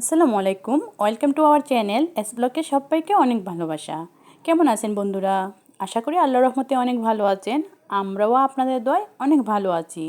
আসসালামু আলাইকুম। Welcome to our channel S ব্লকে সবাইকে অনেক ভালোবাসা। কেমন আছেন বন্ধুরা? আশা করি আল্লাহ রহমতে অনেক ভালো আছেন। আমরাও আপনাদের দয় অনেক ভালো আছি।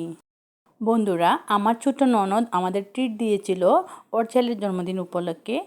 বন্ধুরা, আমার ছোট ননদ আমাদের ট্রিট দিয়েছিল ওর ছেলের জন্মদিন উপলক্ষে।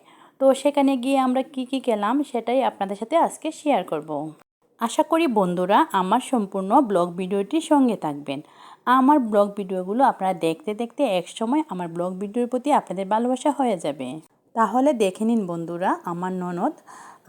তো সেখানে গিয়ে আমরা কি কি খেলাম সেটাই আপনাদের সাথে আজকে শেয়ার করব। আশা করি বন্ধুরা, আমার সম্পূর্ণ ব্লগ ভিডিওটির সঙ্গে থাকবেন। আমার ব্লগ ভিডিওগুলো আপনারা দেখতে দেখতে এক সময় আমার ব্লগ ভিডিওর প্রতি আপনাদের ভালোবাসা হয়ে যাবে। তাহলে দেখে নিন বন্ধুরা, আমার ননদ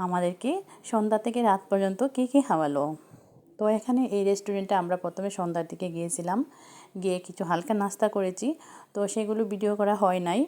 আমাদেরকে সন্ধ্যা থেকে রাত পর্যন্ত কী কী খাওয়ালো। তো এখানে এই রেস্টুরেন্টে আমরা প্রথমে সন্ধ্যার দিকে গিয়েছিলাম, গিয়ে কিছু হালকা নাস্তা করেছি। তো সেগুলো ভিডিও করা হয় নাই।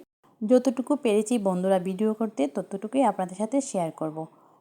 যতটুকু পেরেছি বন্ধুরা ভিডিও করতে, ততটুকুই আপনাদের সাথে শেয়ার করব।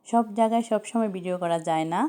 সব জায়গায় সব সময় ভিডিও করা যায় না।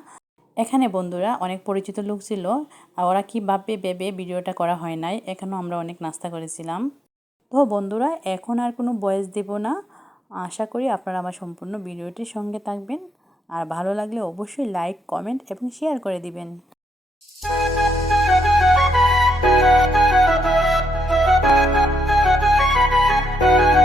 এখানে বন্ধুরা অনেক পরিচিত লোক ছিল ওরা কী ভাববে, ভেবে ভিডিওটা করা হয় নাই। এখানেও আমরা অনেক নাস্তা করেছিলাম। তো বন্ধুরা, এখন আর কোনো বয়স দেব না। আশা করি আপনারা আমার সম্পূর্ণ ভিডিওটির সঙ্গে থাকবেন। আর ভালো লাগলে অবশ্যই লাইক, কমেন্ট এবং শেয়ার করে দিবেন।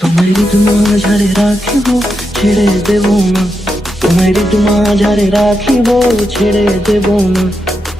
তোমায় ঋতুমা ঝাড়ে রাখিব, ছেড়ে দেব না। তোমায় ঋতুমা ঝাড়ে রাখিব, ছেড়ে দেব না।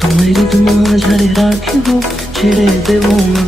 তোমায় ঋতুমা ঝাড়ে রাখিব, ছেড়ে দেব না।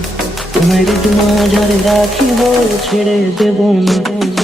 তোমায় ঋতুমা ঝাড়ে রাখিব, ছেড়ে দেব না।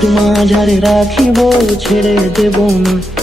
তোমার ঝাড়ে রাখিব ছেড়ে দেব না।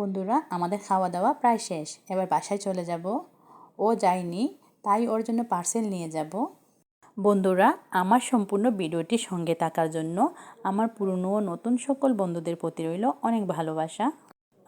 বন্ধুরা, আমাদের খাওয়া দাওয়া প্রায় শেষ। এবার বাসায় চলে যাব। ও যায়নি, তাই ওর জন্য পার্সেল নিয়ে যাব। বন্ধুরা, আমার সম্পূর্ণ ভিডিওটি সঙ্গে থাকার জন্য আমার পুরনো ও নতুন সকল বন্ধুদের প্রতি রইল অনেক ভালোবাসা।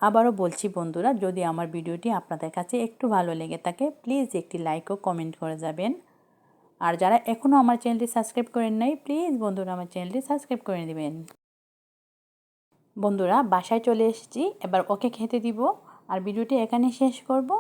আবারও বলছি বন্ধুরা, যদি আমার ভিডিওটি আপনাদের কাছে একটু ভালো লেগে থাকে, প্লিজ একটি লাইক ও কমেন্ট করে যাবেন। আর যারা এখনও আমার চ্যানেলটি সাবস্ক্রাইব করেন নাই, প্লিজ বন্ধুরা, আমার চ্যানেলটি সাবস্ক্রাইব করে দিবেন। বন্ধুরা, বাসায় চলে এসেছি। এবার ওকে খেতে দিব আর ভিডিওটি এখানে শেষ করব।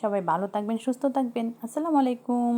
সবাই ভালো থাকবেন, সুস্থ থাকবেন। আসসালামু আলাইকুম।